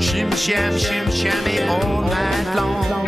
Shim sham, shim shammy all night long.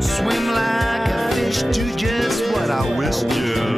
Swim like a fish to just what I wish you.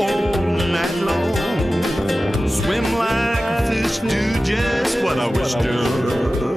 all night long. Swim like a fish do just what I wish to.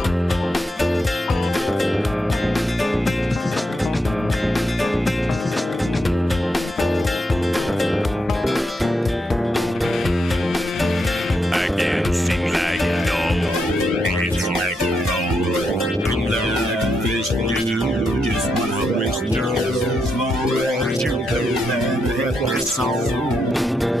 What you do, man, it was.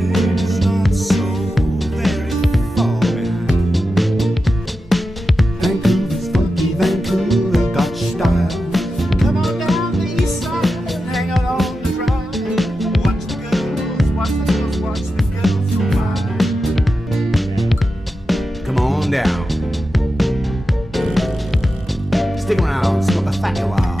Stick around, smoke the fat you are.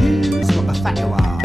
You smoke the fat you are.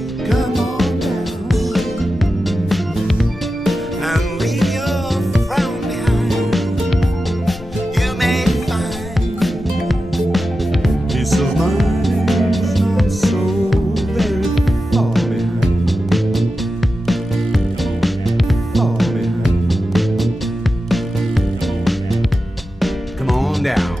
Come